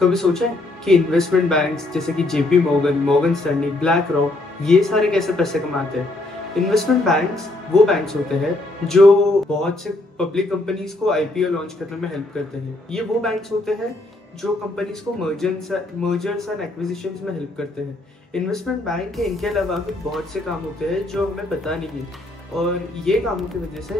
कभी सोचा है कि इन्वेस्टमेंट बैंक्स जैसे कि JP Morgan Morgan Stanley BlackRock ये सारे कैसे पैसे कमाते हैं? इन्वेस्टमेंट बैंक्स वो बैंक्स होते हैं जो बहुत से पब्लिक कंपनीज़ को आईपीओ लॉन्च करने में हेल्प करते हैं। ये वो बैंक्स होते हैं जो कंपनीज़ को मर्जर्स एंड एक्विजिशंस में हेल्प करते हैं। इन्वेस्टमेंट बैंक के इनके अलावा भी बहुत से काम होते हैं जो हमें पता नहीं है। और ये कामों की वजह से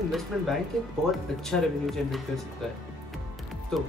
इन्वेस्टमेंट बैंक एक बहुत अच्छा रेवेन्यू जनरेट कर सकता है। तो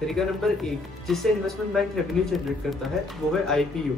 तरीका नंबर एक, जिससे इन्वेस्टमेंट बैंक रेवेन्यू जनरेट करता है, वो है आईपीओ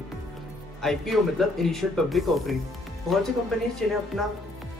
आईपीओ मतलब इनिशियल पब्लिक ऑफरिंग बहुत सी कंपनीज़ जिन्हें अपना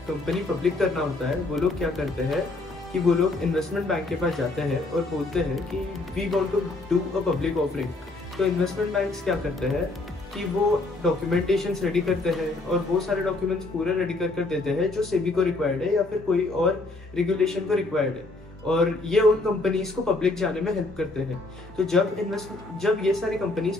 कंपनी पब्लिक करना होता है, वो लोग क्या करते हैं कि वो लोग इन्वेस्टमेंट बैंक के पास जाते हैं और बोलते हैं कि we want to do a public offering तो इन्वेस्टमेंट बैंक्स क्या करते हैं कि वो डॉक्यूमेंटेशन रेडी करते हैं और वो सारे डॉक्यूमेंट्स पूरे रेडी कर कर देते हैं, जो सेबी को रिक्वायर्ड है या फिर कोई और रेगुलेशन को रिक्वायर्ड है। और ये उन कंपनीज़ को पब्लिक जाने में हेल्प करते हैं। तो जब इन्वेस्ट जब ये सारी कंपनीज़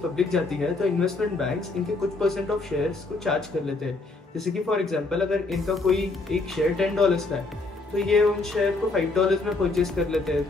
पब्लिक जाती है तो इन्वेस्टमेंट बैंक्स इनके कुछ परसेंट ऑफ़ शेयर्स को चार्ज कर लेते हैं। जैसे कि फॉर एग्जांपल अगर इनका कोई एक शेयर टेन डॉलर्स का है तो ये उन शेयर को फाइव डॉलर्स में परचेज कर लेते हैं।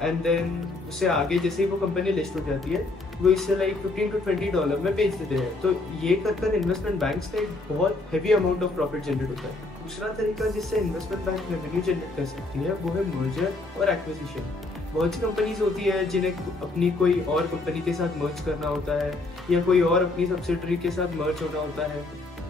एंड देन उससे आगे जैसे ही वो कंपनी लिस्ट हो जाती है वो इससे like fifteen to twenty dollar में बेच देते हैं। तो ये कर कर इन्वेस्टमेंट बैंक का एक बहुत heavy amount of profit generate होता है। दूसरा तरीका जिससे इन्वेस्टमेंट बैंक रेवेन्यू जनरेट कर सकती है, वो है मर्जर और एक्विजिशन बहुत सी कंपनीज़ होती है जिन्हें अपनी कोई और कंपनी के साथ मर्ज करना होता है, या कोई और अपनी सब्सिडरी के साथ मर्ज होना होता है।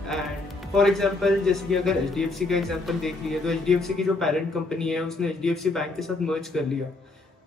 एंड फॉर एग्ज़ाम्पल जैसे कि अगर एच डी एफ़ सी का एग्ज़ाम्पल देख लिया तो एच डी एफ़ सी की जो पेरेंट कंपनी है, उसने H D F C bank के साथ मर्ज कर लिया।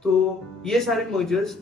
तो ये सारे मर्जर्स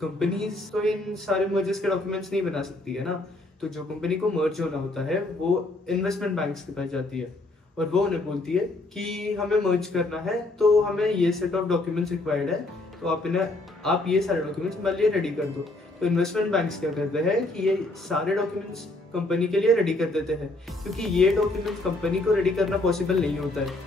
कंपनीज़ तो इन सारे मर्जर्स के डॉक्यूमेंट्स नहीं बना सकती है ना? तो जो कंपनी को मर्ज होना होता है, वो इन्वेस्टमेंट बैंक्स के पास जाती है। और वो उन्हें बोलती है कि हमें मर्ज करना है तो हमें ये सेट ऑफ़ डॉक्यूमेंट्स रिक्वायर्ड है तो आप इन्हें, आप ये सारे डॉक्यूमेंट्स हमारे लिए रेडी कर दो। तो इन्वेस्टमेंट बैंक्स क्या करते हैं कि ये सारे डॉक्यूमेंट्स कंपनी के लिए रेडी कर देते हैं, क्योंकि ये डॉक्यूमेंट्स कंपनी को रेडी करना पॉसिबल नहीं होता है।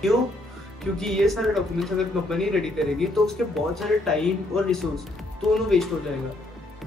क्यों? क्योंकि ये सारे डॉक्यूमेंट्स अगर कंपनी रेडी करेगी तो उसके बहुत सारे टाइम और रिसोर्स दोनों वेस्ट हो जाएगा।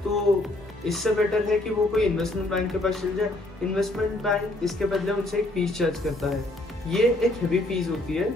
तो इससे बेटर है कि वो कोई इन्वेस्टमेंट बैंक के पास चल जाए। इन्वेस्टमेंट बैंक इसके बदले उनसे एक फ़ीस चार्ज करता है। ये एक हैवी फ़ीस होती है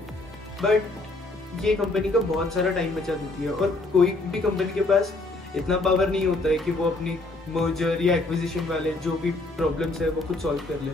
बट ये कंपनी का बहुत सारा टाइम बचा देती है। और कोई भी कंपनी के पास इतना पावर नहीं होता है कि वो अपनी मर्जर या एक्विजिशन वाले जो भी प्रॉब्लम्स है वो खुद सॉल्व कर ले।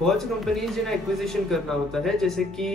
बहुत सी कंपनीज़ जिन्हें एक्विजिशन करना होता है, जैसे कि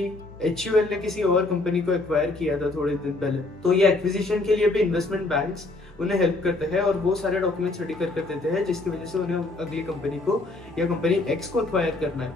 एचयूएल ने किसी और कंपनी को एक्वायर किया था थोड़े दिन पहले तो ये एक्विजिशन के लिए भी इन्वेस्टमेंट बैंक्स उन्हें हेल्प करते हैं और वो सारे डॉक्यूमेंट्स रेडी कर देते हैं, जिसकी वजह से उन्हें अगली कंपनी को या कंपनी एक्स को एक्वायर करना है।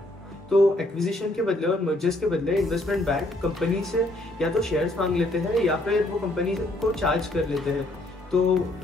तो एक्विजिशन के बदले और मर्जर्स के बदले इन्वेस्टमेंट बैंक कंपनी से या तो शेयर्स मांग लेते हैं या फिर वो कंपनी को चार्ज कर लेते हैं। तो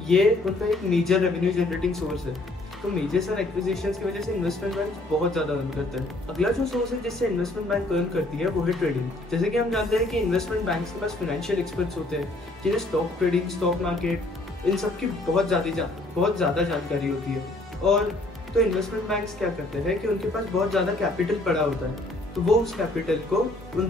ये उनका एक मेजर रेवेन्यू जनरेटिंग सोर्स है। तो मेजर्स एंड एक्विजिशन की वजह से इन्वेस्टमेंट बैंक बहुत ज़्यादा अर्न करता है। अगला जो सोर्स है जिससे इन्वेस्टमेंट बैंक अर्न करती है, वो है ट्रेडिंग जैसे कि हम जानते हैं कि इन्वेस्टमेंट बैंक के पास फाइनेंशियल एक्सपर्ट्स होते हैं, जिन्हें स्टॉक ट्रेडिंग स्टॉक मार्केट इन सब की बहुत ज़्यादा बहुत ज़्यादा जानकारी होती है। और तो इन्वेस्टमेंट बैंक्स क्या करते हैं कि उनके पास बहुत ज़्यादा कैपिटल पड़ा होता है। तो वो उस कैपिटल को, उन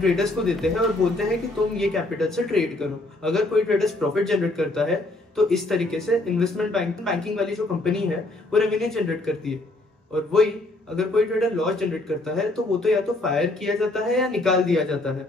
ट्रेडर्स को देते हैं और बोलते हैं कि तुम ये कैपिटल से ट्रेड करो। अगर कोई ट्रेडर्स प्रॉफिट जनरेट करता है तो इस तरीके से इन्वेस्टमेंट बैंक बैंकिंग वाली जो कंपनी है, वो रेवेन्यू जनरेट करती है। और वही, अगर कोई ट्रेडर लॉस जनरेट करता है तो वो तो या तो फायर किया जाता है या निकाल दिया जाता है।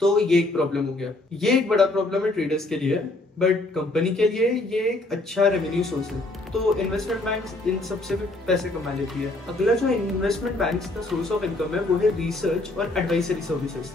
तो ये एक प्रॉब्लम हो गया। ये एक बड़ा प्रॉब्लम है ट्रेडर्स के लिए बट कंपनी के लिए ये एक अच्छा रेवेन्यू सोर्स है। तो इन्वेस्टमेंट बैंक इन सबसे भी पैसे कमा लेती है। अगला जो इन्वेस्टमेंट बैंक का सोर्स ऑफ़ इनकम है, वो है रिसर्च और एडवाइसरी सर्विसेज़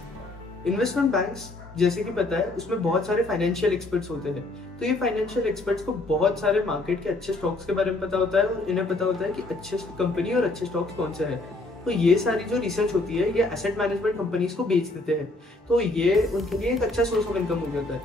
इन्वेस्टमेंट बैंक्स जैसे कि पता है, उसमें बहुत सारे फाइनेंशियल एक्सपर्ट्स होते हैं। तो ये फाइनेंशियल एक्सपर्ट्स को बहुत सारे मार्केट के अच्छे स्टॉक्स के बारे में पता होता है और इन्हें पता होता है कि अच्छे कंपनी और अच्छे स्टॉक्स कौन से हैं। तो ये सारी जो रिसर्च होती है, ये एसेट मैनेजमेंट कंपनीज़ को बेच देते हैं। तो ये उनके लिए एक अच्छा सोर्स ऑफ़ इनकम हो जाता है।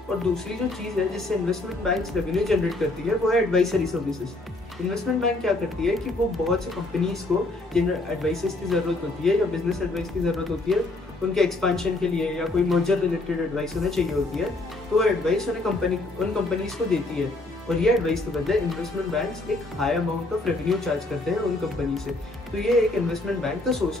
और दूसरी जो चीज़ है जिससे इन्वेस्टमेंट बैंक रेवेन्यू जनरेट करती है, वो है एडवाइसरी सर्विसेज़ इन्वेस्टमेंट बैंक क्या करती है कि वो बहुत से कंपनीज़ को जिन एडवाइसेस की ज़रूरत होती है या बिज़नेस एडवाइस की ज़रूरत होती है, उनके एक्सपेंशन के लिए या कोई मर्जर रिलेटेड एडवाइस उन्हें चाहिए होती है तो वो एडवाइस उन्हें कंपनी उन कंपनीज़ को देती है। और ये एडवाइस के बदले इन्वेस्टमेंट बैंक एक high amount of revenue charge करते हैं उन कंपनी से। तो ये एक इन्वेस्टमेंट बैंक का सोर्स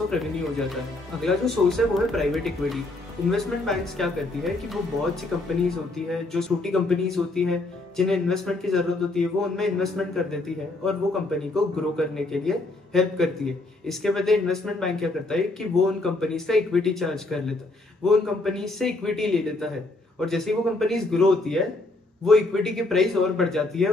ऑफ़ रेवेन्यू हो जाता है। अगला जो सोर्स है वो है प्राइवेट इक्विटी इन्वेस्टमेंट बैंक्स क्या करती है कि वो बहुत सी कंपनीज़ होती है, जो छोटी कंपनीज़ होती है, जिन्हें इन्वेस्टमेंट की ज़रूरत होती है, वो उनमें इन्वेस्टमेंट कर देती है और वो कंपनी को ग्रो करने के लिए हेल्प करती है। इसके बदले इन्वेस्टमेंट बैंक क्या करता है कि वो उन कंपनीज़ का इक्विटी चार्ज कर लेता है। वो उन कंपनीज़ से इक्विटी ले लेता है। और जैसे ही वो कंपनीज़ ग्रो होती है वो इक्विटी की प्राइस और बढ़ जाती है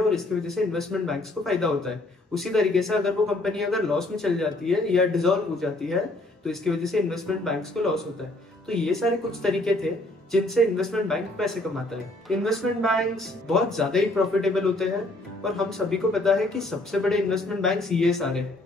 और इसकी वजह से इन्वेस्टमेंट बैंक्स को फ़ायदा होता है। उसी तरीके से अगर वो कंपनी अगर लॉस में चल जाती है या डिजोल्व हो जाती है तो इसकी वजह से इन्वेस्टमेंट बैंक्स को लॉस होता है। तो ये सारे कुछ तरीके थे जिनसे इन्वेस्टमेंट बैंक पैसे कमाता है। इन्वेस्टमेंट बैंक्स बहुत ज़्यादा ही प्रॉफिटेबल होते हैं और हम सभी को पता है कि सबसे बड़े इन्वेस्टमेंट बैंक्स ये सारे हैं।